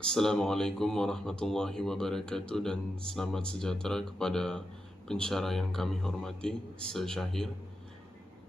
Assalamualaikum warahmatullahi wabarakatuh dan selamat sejahtera kepada pensyarah yang kami hormati sesyahir.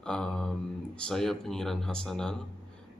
Um, saya Pengiran Hasanal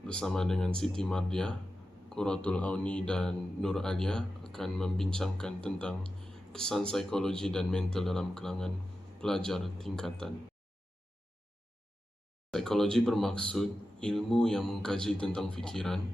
bersama dengan Siti Mardia, Quratul Auni dan Nur Alia akan membincangkan tentang kesan psikologi dan mental dalam kalangan pelajar tingkatan. Psikologi bermaksud ilmu yang mengkaji tentang fikiran,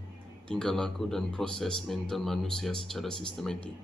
tingkah laku dan proses mental manusia secara sistematik.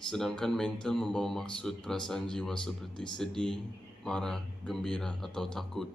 Sedangkan mental membawa maksud perasaan jiwa seperti sedih, marah, gembira atau takut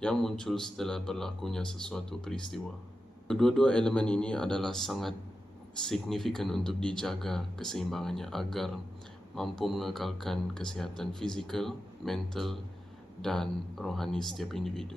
yang muncul setelah berlakunya sesuatu peristiwa. Kedua-dua elemen ini adalah sangat signifikan untuk dijaga keseimbangannya agar mampu mengekalkan kesihatan fizikal, mental dan rohani setiap individu.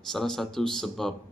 Salah satu sebab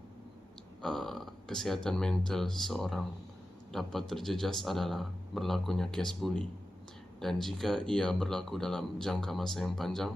uh, kesihatan mental seseorang dapat terjejas adalah berlakunya kes bully. Dan jika ia berlaku dalam jangka masa yang panjang,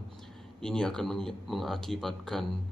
ini akan mengakibatkan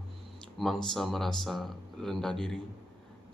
mangsa merasa rendah diri,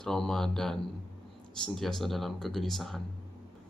trauma dan sentiasa dalam kegelisahan.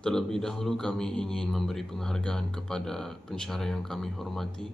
Terlebih dahulu kami ingin memberi penghargaan kepada pensyarah yang kami hormati,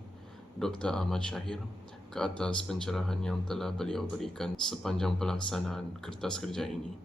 Dr. Ahmad Syahir, ke atas pencerahan yang telah beliau berikan sepanjang pelaksanaan kertas kerja ini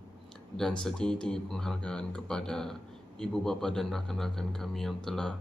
dan setinggi-tinggi penghargaan kepada ibu bapa dan rakan-rakan kami yang telah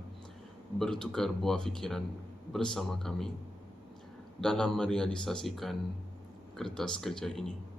bertukar buah fikiran bersama kami dalam merealisasikan kertas kerja ini.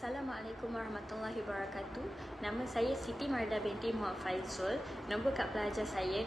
Assalamualaikum warahmatullahi wabarakatuh. Nama saya Siti Marda binti Muhammad Faizul. Nombor kad pelajar saya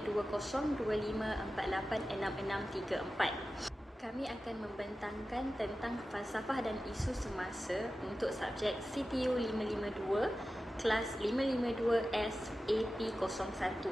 2025486634. Kami akan membentangkan tentang falsafah dan isu semasa untuk subjek CTU 552 kelas 552 SAP01.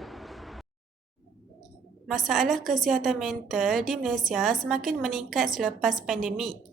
Masalah kesihatan mental di Malaysia semakin meningkat selepas pandemik.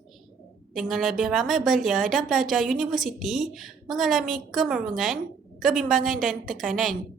Dengan lebih ramai belia dan pelajar universiti mengalami kemurungan, kebimbangan dan tekanan.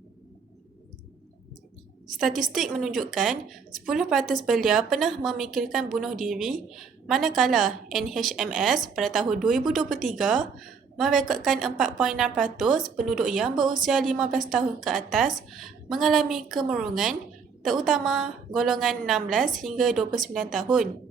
Statistik menunjukkan 10% belia pernah memikirkan bunuh diri manakala NHMS pada tahun 2023 merekodkan 4.6% penduduk yang berusia 15 tahun ke atas mengalami kemurungan terutama golongan 16 hingga 29 tahun.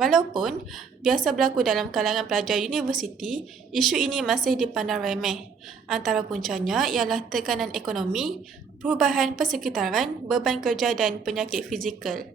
Walaupun biasa berlaku dalam kalangan pelajar universiti, isu ini masih dipandang remeh. Antara puncanya ialah tekanan ekonomi, perubahan persekitaran, beban kerja dan penyakit fizikal.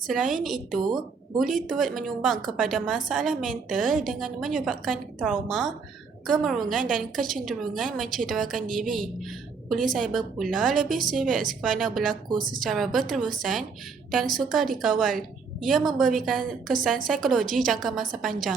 Selain itu, buli turut menyumbang kepada masalah mental dengan menyebabkan trauma, kemurungan dan kecenderungan mencederakan diri. Buli cyber pula lebih serius kerana berlaku secara berterusan dan sukar dikawal. Ia memberikan kesan psikologi jangka masa panjang.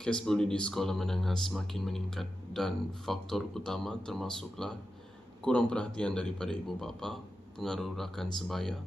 Kes buli di sekolah menengah semakin meningkat dan faktor utama termasuklah kurang perhatian daripada ibu bapa, pengaruh rakan sebaya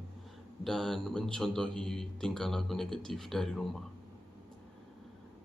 dan mencontohi tingkah laku negatif dari rumah.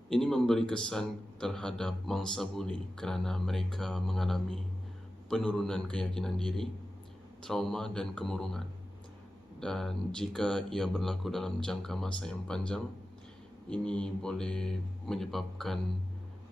Ini memberi kesan terhadap mangsa buli kerana mereka mengalami penurunan keyakinan diri, trauma dan kemurungan. Dan jika ia berlaku dalam jangka masa yang panjang, ini boleh menyebabkan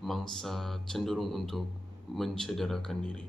mangsa cenderung untuk mencederakan diri.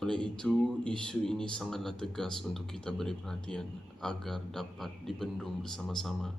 Oleh itu, isu ini sangatlah tegas untuk kita beri perhatian agar dapat dibendung bersama-sama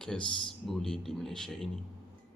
kes buli di Malaysia ini.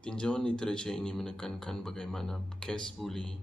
Tinjauan literatur ini menekankan bagaimana kes buli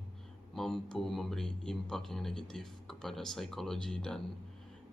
mampu memberi impak yang negatif kepada psikologi dan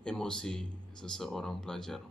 emosi seseorang pelajar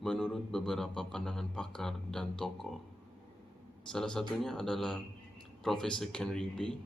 menurut beberapa pandangan pakar dan tokoh. Salah satunya adalah Profesor Ken Rigby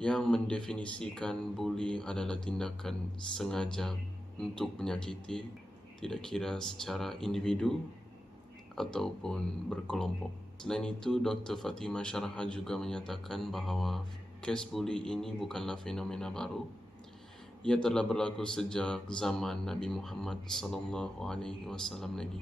yang mendefinisikan buli adalah tindakan sengaja untuk menyakiti tidak kira secara individu ataupun berkelompok. Selain itu, Dr. Fatimah Syaraha juga menyatakan bahawa kes buli ini bukanlah fenomena baru. Ia telah berlaku sejak zaman Nabi Muhammad sallallahu alaihi wasallam lagi.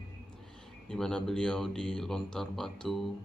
Di mana beliau dilontar batu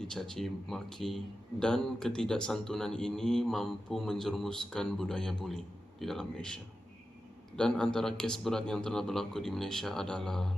dicaci maki dan ketidaksantunan ini mampu menjerumuskan budaya buli di dalam Malaysia. Dan antara kes berat yang telah berlaku di Malaysia adalah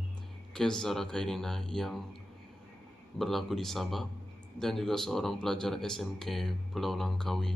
kes Zara Khairina yang berlaku di Sabah dan juga seorang pelajar SMK Pulau Langkawi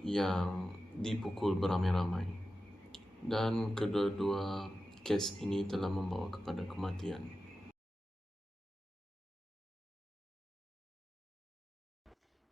yang dipukul beramai-ramai. Dan kedua-dua kes ini telah membawa kepada kematian.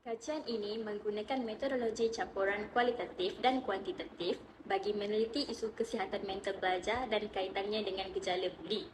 Kajian ini menggunakan metodologi campuran kualitatif dan kuantitatif bagi meneliti isu kesihatan mental pelajar dan kaitannya dengan gejala buli.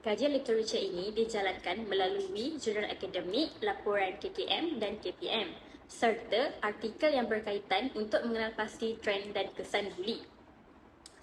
Kajian literatur ini dijalankan melalui jurnal akademik, laporan KKM dan KPM serta artikel yang berkaitan untuk mengenal pasti trend dan kesan buli.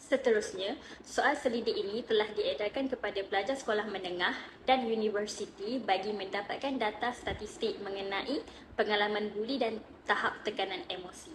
Seterusnya, soal selidik ini telah diedarkan kepada pelajar sekolah menengah dan universiti bagi mendapatkan data statistik mengenai pengalaman buli dan tahap tekanan emosi.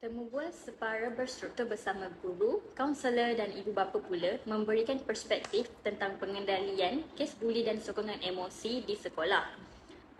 Temu bual separa berstruktur bersama guru, kaunselor dan ibu bapa pula memberikan perspektif tentang pengendalian kes buli dan sokongan emosi di sekolah.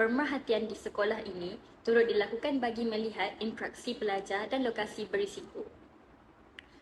Pemerhatian di sekolah ini turut dilakukan bagi melihat interaksi pelajar dan lokasi berisiko.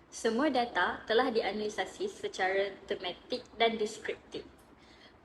Semua data telah dianalisasi secara tematik dan deskriptif.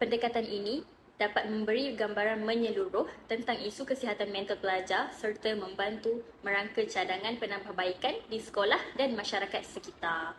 Pendekatan ini dapat memberi gambaran menyeluruh tentang isu kesihatan mental pelajar serta membantu merangka cadangan penambahbaikan di sekolah dan masyarakat sekitar.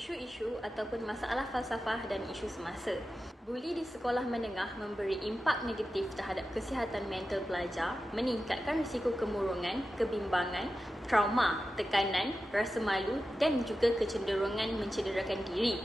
Isu-isu ataupun masalah falsafah dan isu semasa. Buli di sekolah menengah memberi impak negatif terhadap kesihatan mental pelajar, meningkatkan risiko kemurungan, kebimbangan, trauma, tekanan, rasa malu dan juga kecenderungan mencederakan diri.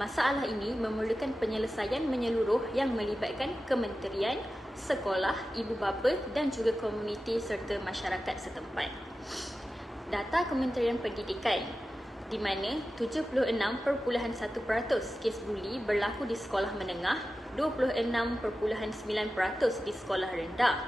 Masalah ini memerlukan penyelesaian menyeluruh yang melibatkan kementerian, sekolah, ibu bapa dan juga komuniti serta masyarakat setempat. Data Kementerian Pendidikan di mana 76.1% kes buli berlaku di sekolah menengah, 26.9% di sekolah rendah.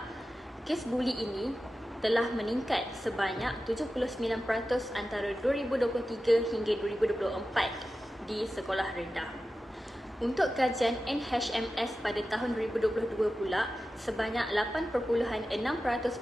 Kes buli ini telah meningkat sebanyak 79% antara 2023 hingga 2024 di sekolah rendah. Untuk kajian NHMS pada tahun 2022 pula, sebanyak 8.6%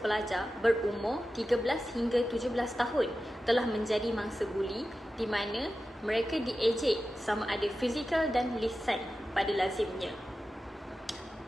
pelajar berumur 13 hingga 17 tahun telah menjadi mangsa buli di mana mereka diejek sama ada fizikal dan lisan pada lazimnya.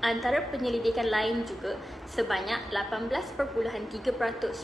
Antara penyelidikan lain juga, sebanyak 18.3%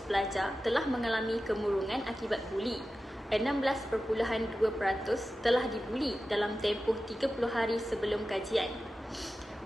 pelajar telah mengalami kemurungan akibat buli 16.2% telah dibuli dalam tempoh 30 hari sebelum kajian.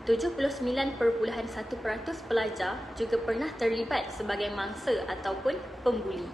79.1% pelajar juga pernah terlibat sebagai mangsa ataupun pembuli.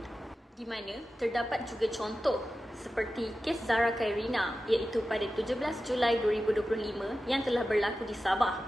Di mana terdapat juga contoh seperti kes Zara Kairina iaitu pada 17 Julai 2025 yang telah berlaku di Sabah.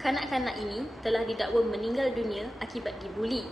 Kanak-kanak ini telah didakwa meninggal dunia akibat dibuli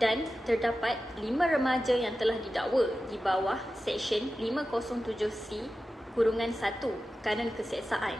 dan terdapat lima remaja yang telah didakwa di bawah Seksyen 507C kurungan 1 kanan keseksaan.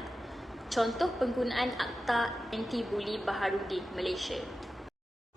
Contoh penggunaan Akta Anti-Buli Baharu di Malaysia.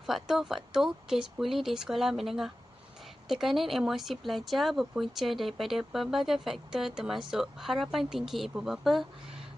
Faktor-faktor kes buli di sekolah menengah. Tekanan emosi pelajar berpunca daripada pelbagai faktor termasuk harapan tinggi ibu bapa,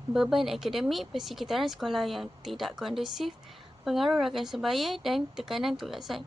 beban akademik, persekitaran sekolah yang tidak kondusif, pengaruh rakan sebaya dan tekanan tugasan.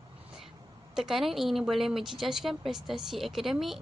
Tekanan ini boleh menjejaskan prestasi akademik,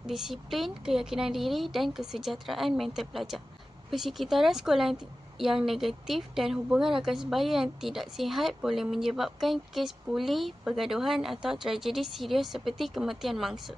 disiplin, keyakinan diri dan kesejahteraan mental pelajar. Persekitaran sekolah yang negatif dan hubungan rakan sebaya yang tidak sihat boleh menyebabkan kes buli, pergaduhan atau tragedi serius seperti kematian mangsa.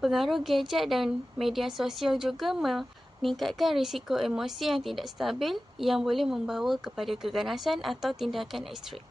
Pengaruh gadget dan media sosial juga meningkatkan risiko emosi yang tidak stabil yang boleh membawa kepada keganasan atau tindakan ekstrim.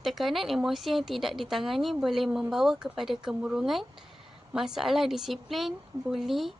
Tekanan emosi yang tidak ditangani boleh membawa kepada kemurungan, masalah disiplin, buli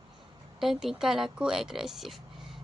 dan tingkah laku agresif.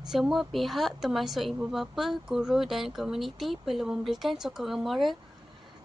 Semua pihak termasuk ibu bapa, guru dan komuniti perlu memberikan sokongan moral,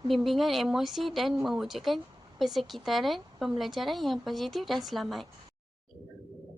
bimbingan emosi dan mewujudkan persekitaran pembelajaran yang positif dan selamat.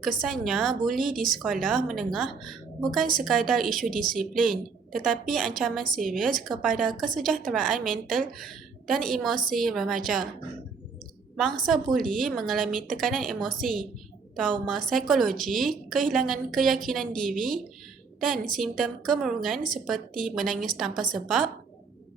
Kesannya, buli di sekolah menengah bukan sekadar isu disiplin, tetapi ancaman serius kepada kesejahteraan mental dan emosi remaja. Mangsa buli mengalami tekanan emosi, trauma psikologi, kehilangan keyakinan diri dan simptom kemurungan seperti menangis tanpa sebab,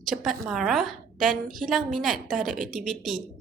cepat marah dan hilang minat terhadap aktiviti.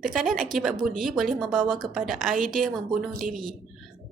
Tekanan akibat buli boleh membawa kepada idea membunuh diri.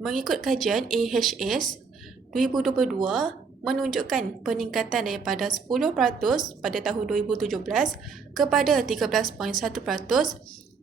Mengikut kajian AHS, 2022 menunjukkan peningkatan daripada 10% pada tahun 2017 kepada 13.1%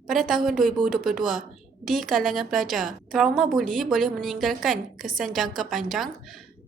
pada tahun 2022 di kalangan pelajar. Trauma buli boleh meninggalkan kesan jangka panjang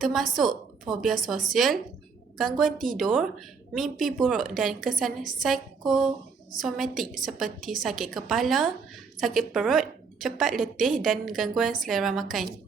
termasuk fobia sosial, gangguan tidur, mimpi buruk dan kesan psikosomatik seperti sakit kepala, sakit perut, cepat letih dan gangguan selera makan.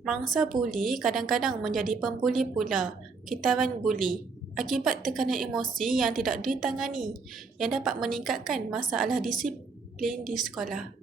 Mangsa buli kadang-kadang menjadi pembuli pula, kitaran buli, akibat tekanan emosi yang tidak ditangani yang dapat meningkatkan masalah disiplin di sekolah.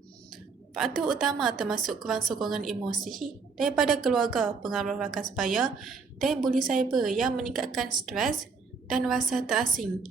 Faktor utama termasuk kurang sokongan emosi daripada keluarga, pengaruh rakan sebaya dan buli cyber yang meningkatkan stres dan rasa terasing.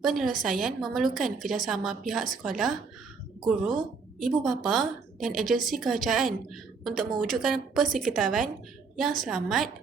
Penyelesaian memerlukan kerjasama pihak sekolah, guru, ibu bapa dan agensi kerajaan untuk mewujudkan persekitaran yang selamat,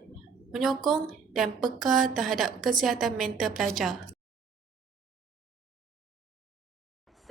menyokong dan peka terhadap kesihatan mental pelajar.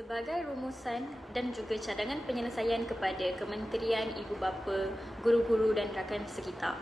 Sebagai rumusan dan juga cadangan penyelesaian kepada Kementerian Ibu Bapa, guru-guru dan rakan sekitar.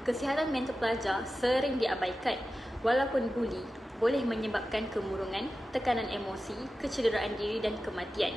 Kesihatan mental pelajar sering diabaikan walaupun buli boleh menyebabkan kemurungan, tekanan emosi, kecederaan diri dan kematian.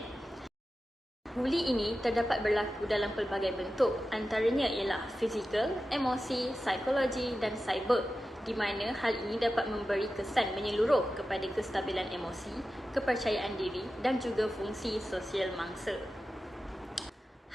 Buli ini terdapat berlaku dalam pelbagai bentuk, antaranya ialah fizikal, emosi, psikologi dan cyber di mana hal ini dapat memberi kesan menyeluruh kepada kestabilan emosi, kepercayaan diri dan juga fungsi sosial mangsa.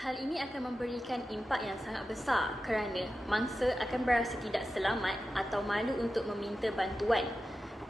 Hal ini akan memberikan impak yang sangat besar kerana mangsa akan berasa tidak selamat atau malu untuk meminta bantuan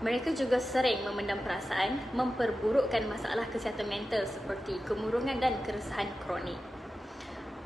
mereka juga sering memendam perasaan, memperburukkan masalah kesihatan mental seperti kemurungan dan keresahan kronik.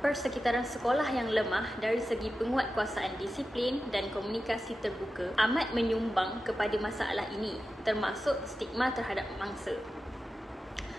Persekitaran sekolah yang lemah dari segi penguatkuasaan disiplin dan komunikasi terbuka amat menyumbang kepada masalah ini termasuk stigma terhadap mangsa.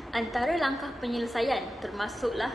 Antara langkah penyelesaian termasuklah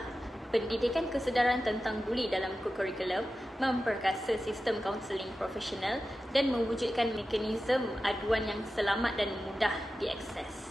pendidikan kesedaran tentang buli dalam kurikulum, memperkasa sistem kaunseling profesional dan mewujudkan mekanisme aduan yang selamat dan mudah diakses.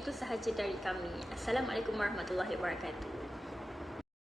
Itu sahaja dari kami. Assalamualaikum warahmatullahi wabarakatuh.